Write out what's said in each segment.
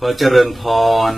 ขอเจริญพร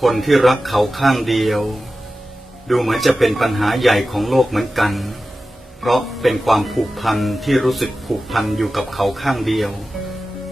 คนที่รักเขาข้างเดียว ดูเหมือนจะเป็นปัญหาใหญ่ของโลกเหมือนกัน เพราะเป็นความผูกพันที่รู้สึกผูกพันอยู่กับเขาข้างเดียว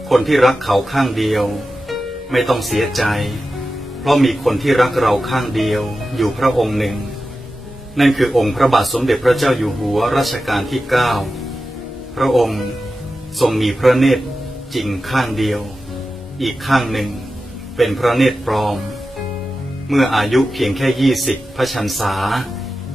คนที่รักเขาข้างเดียว ไม่ต้องเสียใจ เพราะมีคนที่รักเราข้างเดียวอยู่พระองค์หนึ่ง นั่นคือองค์พระบาทสมเด็จพระเจ้าอยู่หัวรัชกาลที่เก้าพระองค์ทรงมีพระเนตรจริงข้างเดียว อีกข้างหนึ่งเป็นพระเนตรปลอม เมื่ออายุเพียงแค่ยี่สิบพระชันษา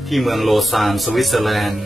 ที่เมืองโลซานสวิตเซอร์แลนด์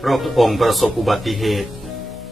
พระองค์ประสบอุบัติเหตุ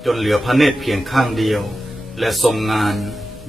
จนเหลือพระเนตรเพียงข้างเดียว และทรงงาน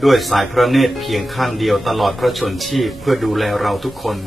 ด้วยสายพระเนตรเพียงข้างเดียวตลอดพระชนชีพเพื่อดูแลเราทุกคน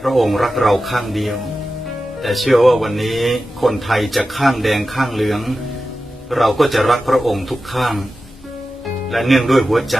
พระองค์รักเราข้างเดียว แต่เชื่อว่าวันนี้คนไทยจะข้างแดงข้างเหลือง เราก็จะรักพระองค์ทุกข้าง และเนื่องด้วยหัวใจ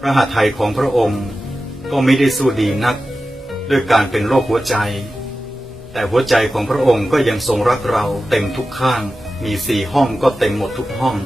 พระหัตถ์ไทยของพระองค์ก็ไม่ได้สู้ดีนัก ด้วยการเป็นโรคหัวใจ แต่หัวใจของพระองค์ก็ยังทรงรักเราเต็มทุกข้าง มีสี่ห้องก็เต็มหมดทุกห้อง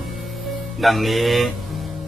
ดังนี้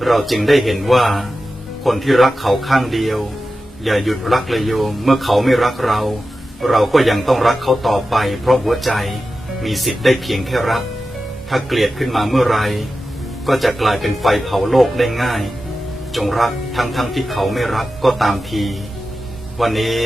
เราจึงได้เห็นว่า คนที่รักเขาข้างเดียว อย่าหยุดรักเลยโยมเมื่อเขาไม่รักเรา เราก็ยังต้องรักเขาต่อไป เพราะหัวใจมีสิทธิ์ได้เพียงแค่รัก ถ้าเกลียดขึ้นมาเมื่อไร ก็จะกลายเป็นไฟเผาโลกได้ง่าย จงรักทั้งๆทที่เขาไม่รักก็ตามที วันนี้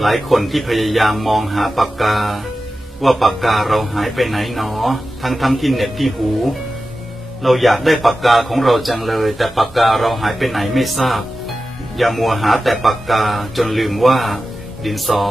หลายคนที่พยายามมองหาปากกา ว่าปากกาเราหายไปไหนหนอ ทั้งๆทที่เหน็บที่หู เราอยากได้ปากกาของเราจังเลย แต่ปากกาเราหายไปไหนไม่ทราบ อย่ามัวหาแต่ปากกาจนลืมว่า ดินสอ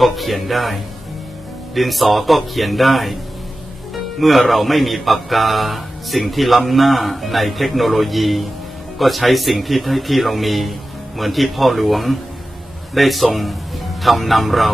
ก็เขียนได้ ดินสอก็เขียนได้ เมื่อเราไม่มีปากกา สิ่งที่ล้ำหน้าในเทคโนโลยี ก็ใช้สิ่งที่ที่เรามี เหมือนที่พ่อหลวง ได้ทรงทำนำเรา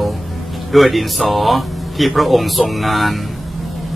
ด้วยดินสอที่พระองค์ทรงงาน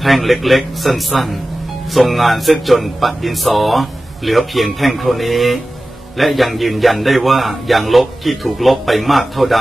แท่งเล็กๆ สั้นๆ ทรงงานซึ่งจนปัดดินสอ เหลือเพียงแท่งเท่านี้ และยังยืนยันได้ว่าอย่างลบที่ถูกลบไปมากเท่าใด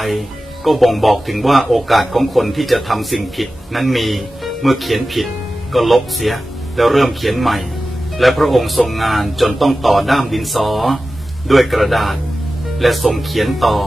ก็บ่งบอกถึงว่าโอกาสของคนที่จะทำสิ่งผิดนั้นมีเมื่อเขียนผิด ก็ลบเสียแล้วเริ่มเขียนใหม่ และพระองค์ทรงงานจนต้องต่อด้ามดินสอ ด้วยกระดาษ และทรงเขียนต่อ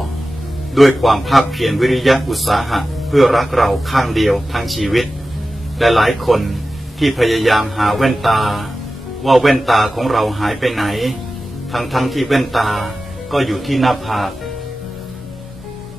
ด้วยความภาคเพียรวิริยะอุตสาหะเพื่อรักเราข้างเดียวทั้งชีวิต และหลายคนที่พยายามหาแว่นตา ว่าแว่นตาของเราหายไปไหน ทั้งทั้งที่แว่นตาก็อยู่ที่หน้าผาก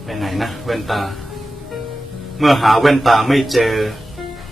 ไปไหนนะแว่นตา เมื่อหาแว่นตาไม่เจอ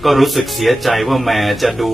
ก็รู้สึกเสียใจว่าแม่จะดู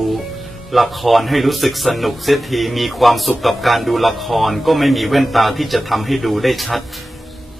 ละครให้รู้สึกสนุกเสียทีมีความสุขกับการดูละครก็ไม่มีแว่นตาที่จะทำให้ดูได้ชัด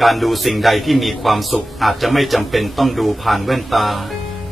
การดูสิ่งใดที่มีความสุขอาจจะไม่จำเป็นต้องดูผ่านแว่นตา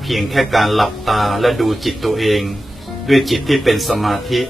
เพียงแค่การหลับตาและดูจิตตัวเอง ด้วยจิตที่เป็นสมาธิ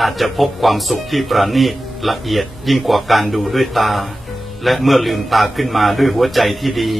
อาจจะพบความสุขที่ประณีตละเอียดยิ่งกว่าการดูด้วยตา และเมื่อลืมตาขึ้นมาด้วยหัวใจที่ดี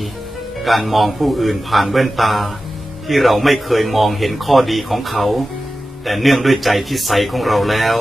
การมองผู้อื่นผ่านแว่นตา ที่เราไม่เคยมองเห็นข้อดีของเขา แต่เนื่องด้วยใจที่ใสของเราแล้ว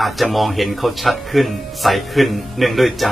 อาจจะมองเห็นเขาชัดขึ้น ใสขึ้น เนื่องด้วยใจ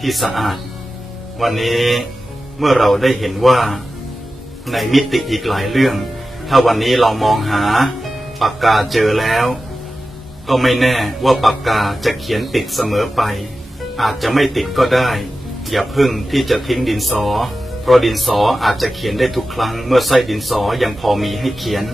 ที่สะอาด วันนี้เมื่อเราได้เห็นว่า ในมิติอีกหลายเรื่อง ถ้าวันนี้เรามองหาปากกาเจอแล้ว ก็ไม่แน่ว่าปากกาจะเขียนติดเสมอไป อาจจะไม่ติดก็ได้ อย่าพึ่งที่จะทิ้งดินสอ เพราะดินสออาจจะเขียนได้ทุกครั้งเมื่อไส้ดินสอยังพอมีให้เขียน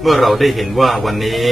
เมื่อเราได้เห็นว่าวันนี้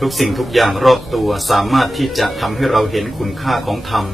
ทุกสิ่งทุกอย่างรอบตัวสามารถที่จะทำให้เราเห็นคุณค่าของธรรม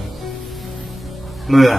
เมื่อ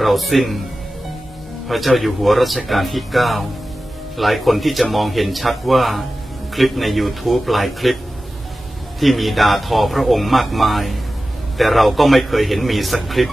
เราสิ้น พระเจ้าอยู่หัวรัชกาลที่ 9 หลายคนที่จะมองเห็นชัดว่าคลิปใน YouTube หลายคลิป ที่มีด่าทอพระองค์มากมาย แต่เราก็ไม่เคยเห็นมีสักคลิป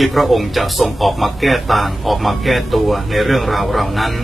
ที่พระองค์จะทรงออกมาแก้ต่างออกมาแก้ตัวในเรื่องราวเหล่านั้น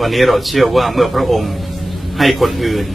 วันนี้เราเชื่อว่าเมื่อพระองค์ให้คนอื่น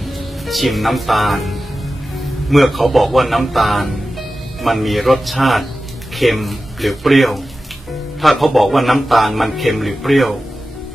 ชิมน้ำตาล เมื่อเขาบอกว่าน้ำตาล มันมีรสชาติเค็มหรือเปรี้ยว ถ้าเขาบอกว่าน้ำตาลมันเค็มหรือเปรี้ยว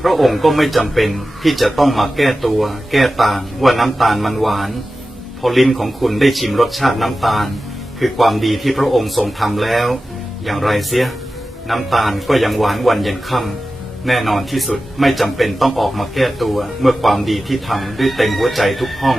พระองค์ก็ไม่จำเป็นที่จะต้องมาแก้ตัว แก้ต่างว่าน้ำตาลมันหวานพอลิ้นของคุณได้ชิมรสชาติน้ำตาล คือความดีที่พระองค์ทรงทำแล้ว อย่างไรเสีย น้ำตาลก็ยังหวานวันเย็นค่ำแน่นอนที่สุดไม่จำเป็นต้องออกมาแก้ตัวเมื่อความดีที่ทำด้วยเต็มหัวใจทุกห้อง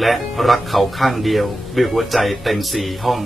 และรักเขาข้างเดียวด้วยหัวใจเต็มสี่ห้อง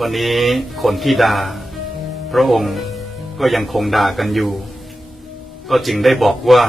วันนี้คนที่ด่าพระองค์ก็ยังคงด่ากันอยู่ ก็จึงได้บอกว่า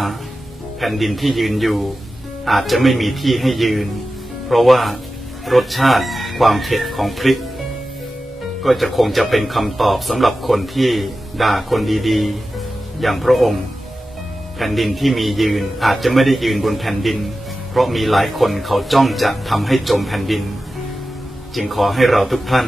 แผ่นดินที่ยืนอยู่ อาจจะไม่มีที่ให้ยืน เพราะว่ารสชาติความเผ็ดของพริก ก็จะคงจะเป็นคำตอบสำหรับคนที่ด่าคนดีๆ อย่างพระองค์ แผ่นดินที่มียืนอาจจะไม่ได้ยืนบนแผ่นดิน เพราะมีหลายคนเขาจ้องจะทำให้จมแผ่นดิน จึงขอให้เราทุกท่าน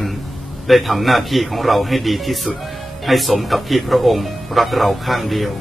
ได้ทำหน้าที่ของเราให้ดีที่สุด ให้สมกับที่พระองค์รักเราข้างเดียว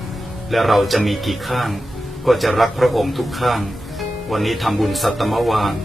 และเราจะมีกี่ข้าง ก็จะรักพระองค์ทุกข้าง วันนี้ทำบุญสัตตมวาน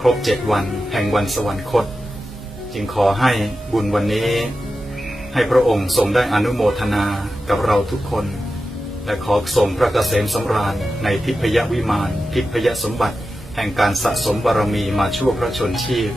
ครบเจ็ดวันแห่งวันสวรรคต จึงขอให้บุญวันนี้ ให้พระองค์ทรงได้อนุโมทนากับเราทุกคน และขอทรงพระเกษมสำราญในทิพยวิมาน ทิพยสมบัติ แห่งการสะสมบารมีมาชั่วพระชนชีพ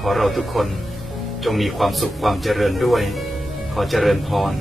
ขอเราทุกคนจงมีความสุขความเจริญด้วย ขอเจริญพร